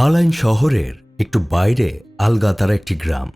আলাইন শহরের একটু বাইরে আলগাতারা একটি গ্রাম।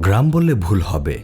গ্রাম বললে ভুল হবে।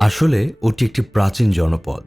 আসলে ওটি একটি প্রাচীন জনপদ।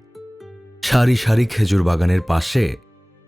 সারি সারি খেজুর বাগানের পাশে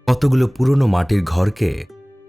কতগুলো পুরনো মাটির ঘরকে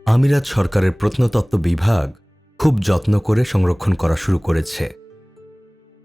আমিরাত সরকারের প্রত্নতত্ত্ব বিভাগ খুব যত্ন করে সংরক্ষণ করা শুরু করেছে।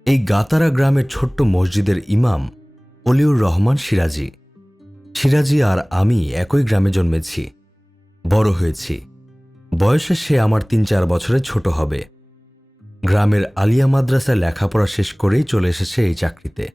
এই গাতারা গ্রামের ছোট্ট মসজিদের ইমাম অলিউর রহমান সিরাজি। সিরাজি আর আমি একই গ্রামে জন্মেছি। বড় হয়েছি। বয়সে সে আমার তিন চার বছরে ছোট হবে। গ্রামের আলিয়া মাদ্রাসায় লেখাপড়া শেষ করেই চলে এসেছে এই চাকরিতে।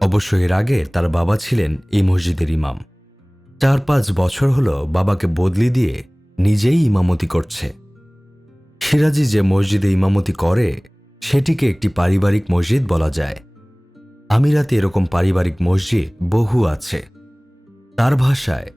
অবশ্য এর আগে তার বাবা ছিলেন এই মসজিদের ইমাম। চার পাঁচ বছর হলো বাবাকে বদলি দিয়ে নিজেই ইমামতি করছে। সিরাজি যে মসজিদে ইমামতি করে, সেটিকে একটি পারিবারিক মসজিদ বলা যায়। আমিরাতে এরকম পারিবারিক মসজিদ বহু আছে। তার ভাষায়,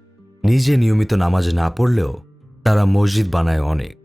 নিজে নিয়মিত নামাজ না পড়লেও তারা মসজিদ বানায় অনেক।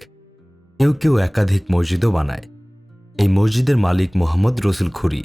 কেউ কেউ একাধিক মসজিদও বানায়। এই মসজিদের মালিক মোহাম্মদ রসুল খুরি।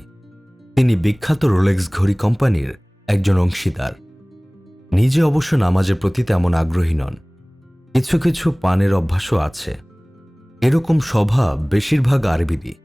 তিনি বিখ্যাত রোলেক্স ঘড়ি কোম্পানির একজন অংশীদার। নিজে অবশ্য নামাজের প্রতি তেমন আগ্রহী নন। কিছু কিছু পানের অভ্যাসও আছে। এরকম স্বভাব বেশিরভাগ আরবিদি।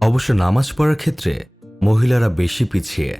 অবশ্য নামাজ পড়ার ক্ষেত্রে মহিলারা বেশি পিছিয়ে।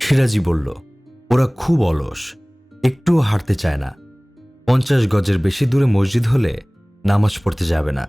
সিরাজি বলল, ওরা খুব অলস। একটুও হাঁটতে চায় না। পঞ্চাশ গজের বেশি দূরে মসজিদ হলে নামাজ পড়তে যাবে না।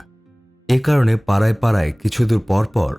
এ কারণে পাড়ায় পাড়ায় কিছু দূর পর পর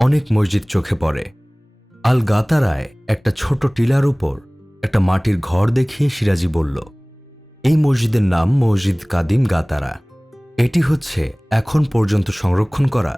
অনেক মসজিদ চোখে পড়ে। আল গাতারায় একটা ছোট টিলার উপর একটা মাটির ঘর দেখিয়ে সিরাজি বলল, এই মসজিদের নাম মসজিদ কাদিম গাতারা। এটি হচ্ছে এখন পর্যন্ত সংরক্ষণ করা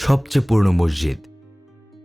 সবচেয়ে পুরনো মসজিদ।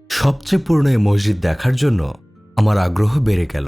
সবচেয়ে পুরনো এই মসজিদ দেখার জন্য আমার আগ্রহ বেড়ে গেল।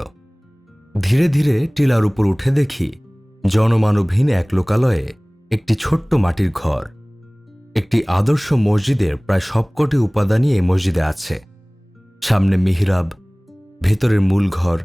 ধীরে ধীরে টিলার উপর উঠে দেখি জনমানবহীন এক লোকালয়ে একটি ছোট্ট মাটির ঘর। একটি আদর্শ মসজিদের প্রায় সবকটি উপাদানই এই মসজিদে আছে। সামনে মিহরাব, ভেতরের মূল ঘর,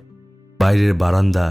বাইরের বারান্দা,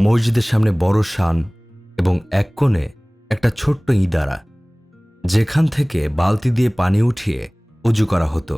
মসজিদের সামনে বড় শান এবং এক কোণে একটা ছোট্ট ইদারা, যেখান থেকে বালতি দিয়ে পানি উঠিয়ে উজু করা হতো।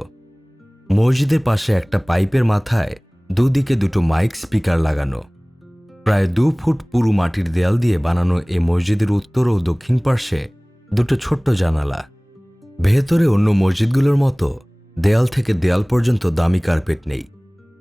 মসজিদের পাশে একটা পাইপের মাথায় দুদিকে দুটো মাইক স্পিকার লাগানো। প্রায় দু ফুট পুরু মাটির দেয়াল দিয়ে বানানো এ মসজিদের উত্তর ও দক্ষিণ পার্শ্বে দুটো ছোট্ট জানালা। ভেতরে অন্য মসজিদগুলোর মতো দেয়াল থেকে দেয়াল পর্যন্ত দামি কার্পেট নেই।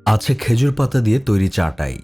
আছে খেজুর পাতা দিয়ে তৈরি চাটাই।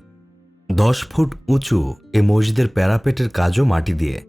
দশ ফুট উঁচু এ মসজিদের প্যারাপেটের কাজও মাটি দিয়ে।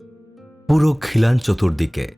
পুরো খিলান চতুর্দিকে।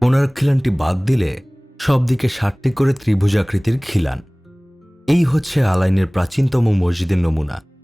কোনার খিলানটি বাদ দিলে সব দিকে ষাটটি করে ত্রিভুজাকৃতির খিলান। এই হচ্ছে আলাইনের প্রাচীনতম মসজিদের নমুনা।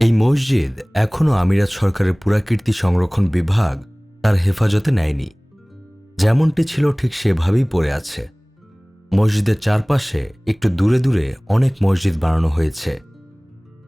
এই মসজিদ এখনও আমিরাত সরকারের পুরাকীর্তি সংরক্ষণ বিভাগ তার হেফাজতে নেয়নি। যেমনটি ছিল ঠিক সেভাবেই পড়ে আছে। মসজিদের চারপাশে একটু দূরে দূরে অনেক মসজিদ বানানো হয়েছে।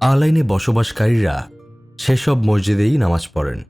আলাইনে বসবাসকারীরা সেসব মসজিদেই নামাজ পড়েন।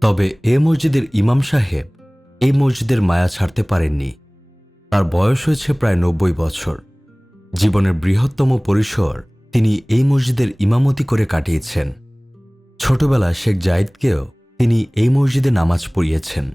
তবে এ মসজিদের ইমাম সাহেব এই মসজিদের মায়া ছাড়তে পারেননি। তার বয়স হয়েছে প্রায় নব্বই বছর। জীবনের বৃহত্তম পরিসর তিনি এই মসজিদের ইমামতি করে কাটিয়েছেন। ছোটবেলায় শেখ জাইদকেও তিনি এই মসজিদে নামাজ পড়িয়েছেন।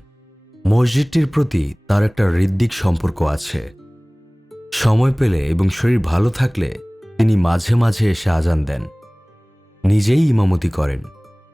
মসজিদটির প্রতি তার একটা হৃদ্দিক সম্পর্ক আছে। সময় পেলে এবং শরীর ভালো থাকলে তিনি মাঝে মাঝে এসে আজান দেন। নিজেই ইমামতি করেন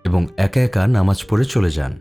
এবং একা একা নামাজ পড়ে চলে যান।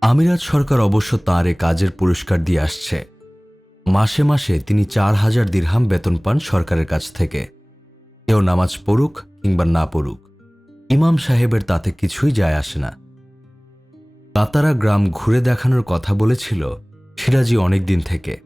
আমিরাত সরকার অবশ্য তাঁর এ কাজের পুরস্কার দিয়ে আসছে। মাসে মাসে তিনি চার হাজার দিরহাম বেতন পান সরকারের কাছ থেকে। কেউ নামাজ পড়ুক কিংবা না পড়ুক, ইমাম সাহেবের তাতে কিছুই যায় আসে না। কাতারা গ্রাম ঘুরে দেখানোর কথা বলেছিল সিরাজি অনেকদিন থেকে।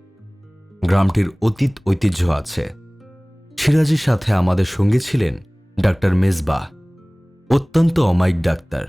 গ্রামটির অতীত ঐতিহ্য আছে। সিরাজির সাথে আমাদের সঙ্গী ছিলেন ডাক্তার মেজবাহ, অত্যন্ত অমায়িক ডাক্তার।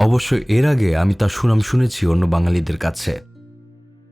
অবশ্য এর আগে আমি তার সুনাম শুনেছি অন্য বাঙালিদের কাছে।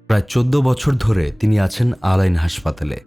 প্রায় চোদ্দ বছর ধরে তিনি আছেন আলাইন হাসপাতালে।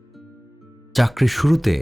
চাকরির শুরুতে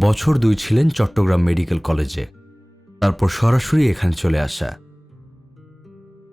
বছর দুই ছিলেন চট্টগ্রাম মেডিকেল কলেজে। তারপর সরাসরি এখানে চলে আসা।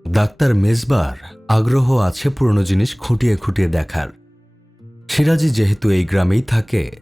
ডাক্তার মেজবার আগ্রহ আছে পুরনো জিনিস খুঁটিয়ে খুঁটিয়ে দেখার। সিরাজি যেহেতু এই গ্রামেই থাকে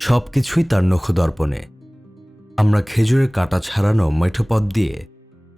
সব কিছুই তার নখদর্পণে। আমরা খেজুরের কাটা ছাড়ানো মেঠোপথ দিয়ে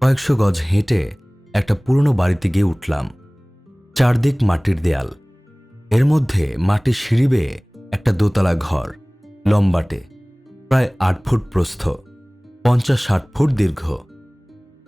কয়েকশো গজ হেঁটে একটা পুরনো বাড়িতে গিয়ে উঠলাম। চারদিক মাটির দেয়াল। এর মধ্যে মাটির সিঁড়ি বেয়ে একটা দোতলা ঘর, লম্বাটে। প্রায় আট ফুট প্রস্থ, পঞ্চাশ ষাট ফুট দীর্ঘ।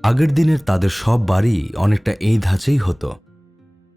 আগের দিনের তাদের সব বাড়ি অনেকটা এই ধাঁচেই হতো।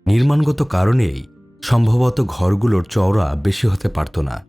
নির্মাণগত কারণেই সম্ভবত ঘরগুলোর চওড়া বেশি হতে পারত না।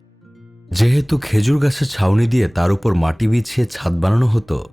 যেহেতু খেজুর গাছের ছাউনি দিয়ে তার উপর মাটি বিছিয়ে ছাদ বানানো হতো,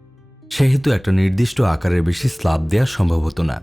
সেহেতু একটা নির্দিষ্ট আকারের বেশি স্ল্যাব দেওয়া সম্ভব হতো না।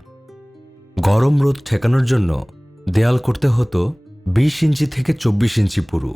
গরম রোদ ঠেকানোর জন্য দেয়াল করতে হতো বিশ ইঞ্চি থেকে চব্বিশ ইঞ্চি পুরু।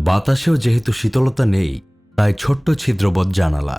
বাতাসেও যেহেতু শীতলতা নেই তাই ছোট্ট ছিদ্রবৎ জানালা,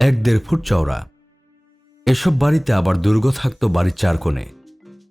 এক দেড় ফুট চওড়া। এসব বাড়িতে আবার দুর্গ থাকত বাড়ির চার কোণে।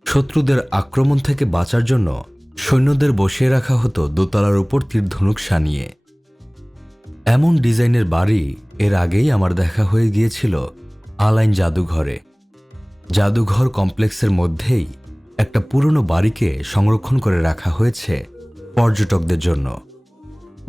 শত্রুদের আক্রমণ থেকে বাঁচার জন্য সৈন্যদের বসিয়ে রাখা হতো দোতলার উপর তীর ধনুক সানিয়ে। এমন ডিজাইনের বাড়ি এর আগেই আমার দেখা হয়ে গিয়েছিল আলাইন জাদুঘরে। জাদুঘর কমপ্লেক্সের মধ্যেই একটা পুরনো বাড়িকে সংরক্ষণ করে রাখা হয়েছে পর্যটকদের জন্য।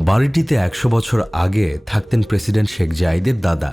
বাড়িটিতে একশো বছর আগে থাকতেন প্রেসিডেন্ট শেখ জাইদের দাদা।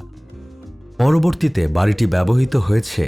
পরবর্তীতে বাড়িটি ব্যবহৃত হয়েছে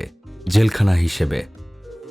জেলখানা হিসেবে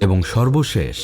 এবং সর্বশেষ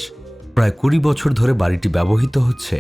প্রায় কুড়ি বছর ধরে বাড়িটি ব্যবহৃত হচ্ছে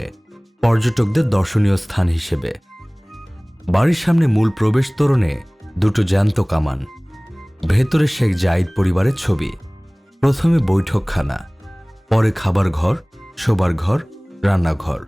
পর্যটকদের দর্শনীয় স্থান হিসেবে। বাড়ির সামনে মূল প্রবেশ তোরণে দুটো জ্যান্ত কামান, ভেতরে শেখ জাইদ পরিবারের ছবি, প্রথমে বৈঠকখানা, পরে খাবার ঘর, শোবার ঘর, রান্নাঘর।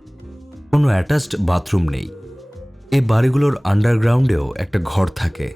কোনো অ্যাটাচড বাথরুম নেই। এই বাড়িগুলোর আন্ডারগ্রাউন্ডেও একটা ঘর থাকে।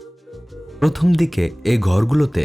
প্রথম দিকে এই ঘরগুলোতে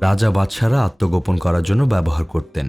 রাজা বাদশারা আত্মগোপন করার জন্য ব্যবহার করতেন।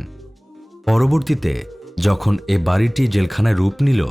পরবর্তীতে যখন এ বাড়িটি জেলখানায় রূপ নিল,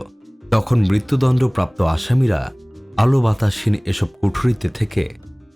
তখন মৃত্যুদণ্ডপ্রাপ্ত আসামিরা আলো বাতাসহীন এসব কুঠুরিতে থেকে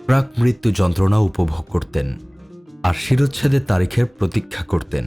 প্রাক মৃত্যু যন্ত্রণা উপভোগ করতেন আর শিরোচ্ছেদের তারিখের প্রতীক্ষা করতেন।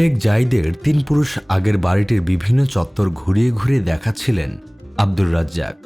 শেখ জাইদের তিন পুরুষ আগের বাড়িটির বিভিন্ন চত্বর ঘুরিয়ে ঘুরিয়ে দেখাচ্ছিলেন আব্দুর রাজ্জাক,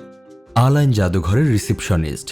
আলাইন জাদুঘরের রিসিপশনিস্ট,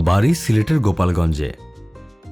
বাড়ি সিলেটের গোপালগঞ্জে।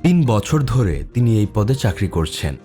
তিন বছর ধরে তিনি এই পদে চাকরি করছেন।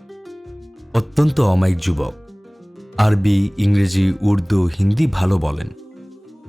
অত্যন্ত অমায়িক যুবক। আরবি, ইংরেজি, উর্দু, হিন্দি ভালো বলেন।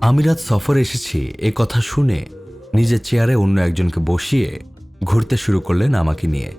আমিরাত সফর এসেছি, এ কথা শুনে নিজের চেয়ারে অন্য একজনকে বসিয়ে ঘুরতে শুরু করলেন আমাকে নিয়ে।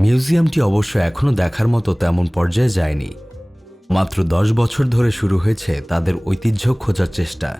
মিউজিয়ামটি অবশ্য এখনও দেখার মতো তেমন পর্যায়ে যায়নি। মাত্র দশ বছর ধরে শুরু হয়েছে তাদের ঐতিহ্য খোঁজার চেষ্টা।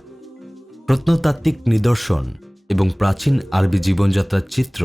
প্রত্নতাত্ত্বিক নিদর্শন এবং প্রাচীন আরবি জীবনযাত্রার চিত্র,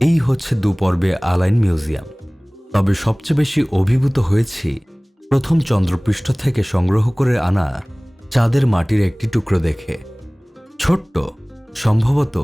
এই হচ্ছে দু পর্বে আলাইন মিউজিয়াম। তবে সবচেয়ে বেশি অভিভূত হয়েছি প্রথম চন্দ্রপৃষ্ঠ থেকে সংগ্রহ করে আনা চাঁদের মাটির একটি টুকরো দেখে। ছোট্ট, সম্ভবত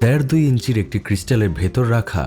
দেড় দুই ইঞ্চির একটি ক্রিস্টালের ভেতর রাখা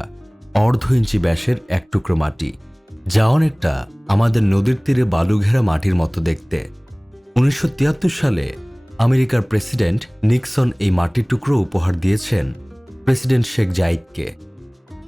অর্ধ ইঞ্চি ব্যাসের এক টুকরো মাটি। যা অনেকটা আমাদের নদীর তীরে বালুঘেরা মাটির মতো দেখতে। উনিশশো তিয়াত্তর সালে আমেরিকার প্রেসিডেন্ট নিক্সন এই মাটির টুকরো উপহার দিয়েছেন প্রেসিডেন্ট শেখ জাইদকে।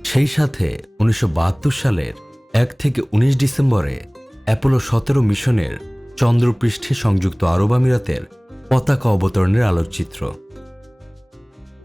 সেই সাথে উনিশশো বাহাত্তর সালের এক থেকে উনিশ ডিসেম্বরে অ্যাপোলো সতেরো মিশনের চন্দ্রপৃষ্ঠে সংযুক্ত আরব আমিরাতের পতাকা অবতরণের আলোকচিত্র।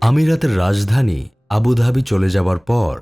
আমিরাতের রাজধানী আবুধাবি চলে যাবার পর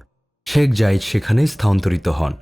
শেখ জাইদ সেখানেই স্থানান্তরিত হন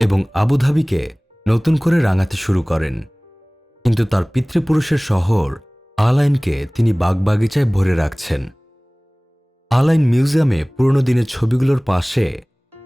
এবং আবুধাবিকে নতুন করে রাঙাতে শুরু করেন। কিন্তু তার পিতৃপুরুষের শহর আলাইনকে তিনি বাগবাগিচায় ভরে রাখছেন। আলাইন মিউজিয়ামে পুরনো দিনের ছবিগুলোর পাশে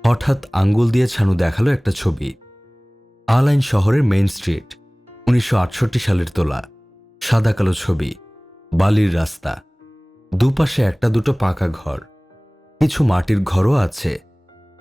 হঠাৎ আঙ্গুল দিয়ে ছানু দেখাল একটা ছবি। আলাইন শহরের মেইন স্ট্রিট, উনিশশো আটষট্টি সালের তোলা, সাদা কালো ছবি, বালির রাস্তা। দুপাশে একটা দুটো পাকা ঘর, কিছু মাটির ঘরও আছে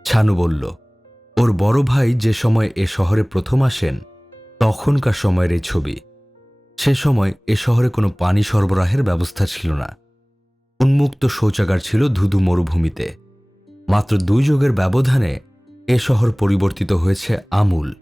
ছানু বলল, ওর বড় ভাই যে সময় এ শহরে প্রথম আসেন, তখনকার সময়ের এই ছবি। সে সময় এ শহরে কোনো পানি সরবরাহের ব্যবস্থা ছিল না। উন্মুক্ত শৌচাগার ছিল ধুধু মরুভূমিতে। মাত্র দুই যুগের ব্যবধানে এ শহর পরিবর্তিত হয়েছে আমূল।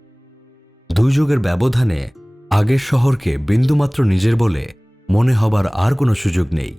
দুই যুগের ব্যবধানে আগের শহরকে বিন্দুমাত্র নিজের বলে মনে হবার আর কোনো সুযোগ নেই।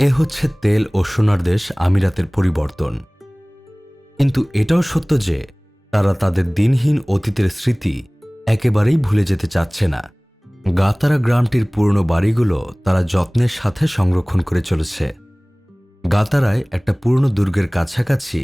এ হচ্ছে তেল ও সোনার দেশ আমিরাতের পরিবর্তন। কিন্তু এটাও সত্য যে তারা তাদের দিনহীন অতীতের স্মৃতি একেবারেই ভুলে যেতে চাচ্ছে না। গাতারা গ্রামটির পুরনো বাড়িগুলো তারা যত্নের সাথে সংরক্ষণ করে চলেছে। গাতারায় একটা পুরনো দুর্গের কাছাকাছি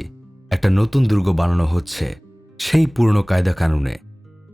একটা নতুন দুর্গ বানানো হচ্ছে, সেই পুরনো কায়দা কানুনে,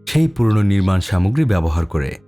সেই পুরনো নির্মাণ সামগ্রী ব্যবহার করে।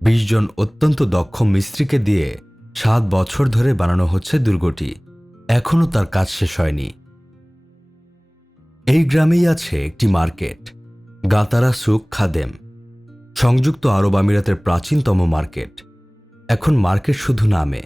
বিশ জন অত্যন্ত দক্ষ মিস্ত্রিকে দিয়ে সাত বছর ধরে বানানো হচ্ছে দুর্গটি। এখনও তার কাজ শেষ হয়নি। এই গ্রামেই আছে একটি মার্কেট, গাতারা সুক খাদেম, সংযুক্ত আরব আমিরাতের প্রাচীনতম মার্কেট। এখন মার্কেট শুধু নামে,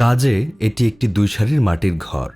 কাজে এটি একটি দুই সারির মাটির ঘর।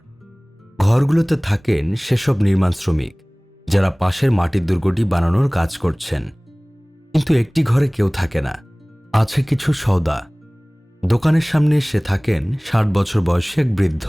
ঘরগুলোতে থাকেন সেসব নির্মাণ শ্রমিক, যারা পাশের মাটির দুর্গটি বানানোর কাজ করছেন। কিন্তু একটি ঘরে কেউ থাকে না, আছে কিছু সওদা। দোকানের সামনে এসে থাকেন ষাট বছর বয়সী এক বৃদ্ধ।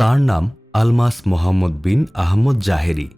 তার নাম আলমাস মোহাম্মদ বিন আহমদ জাহেরি।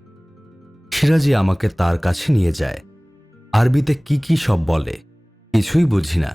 সিরাজি আমাকে তার কাছে নিয়ে যায়। আরবিতে কি কি সব বলে, কিছুই বুঝি না।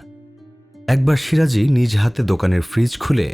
একবার সিরাজি নিজ হাতে দোকানের ফ্রিজ খুলে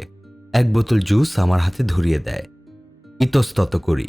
এক বোতল জুস আমার হাতে ধরিয়ে দেয়। ইতস্তত করি।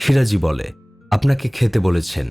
সিরাজি বলে, আপনাকে খেতে বলেছেন।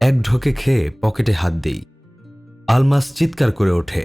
এক ঢোকে খেয়ে পকেটে হাত দেই। আলমাস চিৎকার করে ওঠে,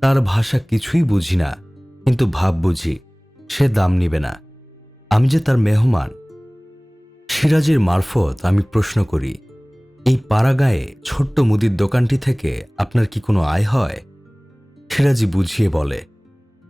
তার ভাষা কিছুই বুঝি না, কিন্তু ভাব বুঝি, সে দাম নিবে না। আমি যে তার মেহমান, সিরাজের মারফত আমি প্রশ্ন করি, এই পাড়াগায়ে ছোট্ট মুদির দোকানটি থেকে আপনার কি কোনো আয় হয়? সিরাজি বুঝিয়ে বলে,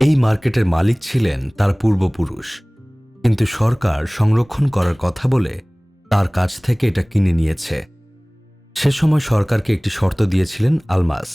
এই মার্কেটের মালিক ছিলেন তার পূর্বপুরুষ, কিন্তু সরকার সংরক্ষণ করার কথা বলে তার কাছ থেকে এটা কিনে নিয়েছে। সে সময় সরকারকে একটি শর্ত দিয়েছিলেন, আলমাস,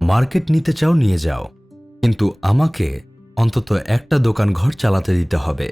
মার্কেট নিতে চাও নিয়ে যাও, কিন্তু আমাকে অন্তত একটা দোকান ঘর চালাতে দিতে হবে।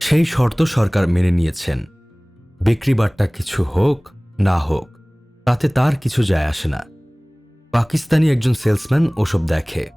সেই শর্ত সরকার মেনে নিয়েছেন। বিক্রি বাট্টা কিছু হোক, না হোক, তাতে তার কিছু যায় আসে না। পাকিস্তানি একজন সেলসম্যান ওসব দেখে।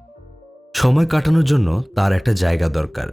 সময় কাটানোর জন্য তার একটা জায়গা দরকার।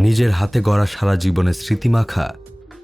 নিজের হাতে গড়া সারা জীবনের স্মৃতিমাখা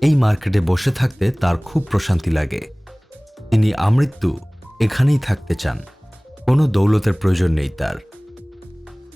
এই মার্কেটে বসে থাকতে তার খুব প্রশান্তি লাগে। তিনি আমৃত্যু এখানেই থাকতে চান। কোনো দৌলতের প্রয়োজন নেই তার।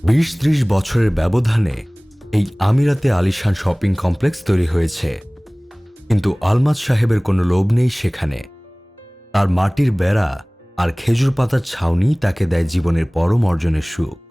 বিশ ত্রিশ বছরের ব্যবধানে এই আমিরাতে আলিশান শপিং কমপ্লেক্স তৈরি হয়েছে। কিন্তু আলমাদ সাহেবের কোনো লোভ নেই সেখানে। তার মাটির বেড়া আর খেজুর পাতার ছাউনি তাকে দেয় জীবনের পরম অর্জনের সুখ।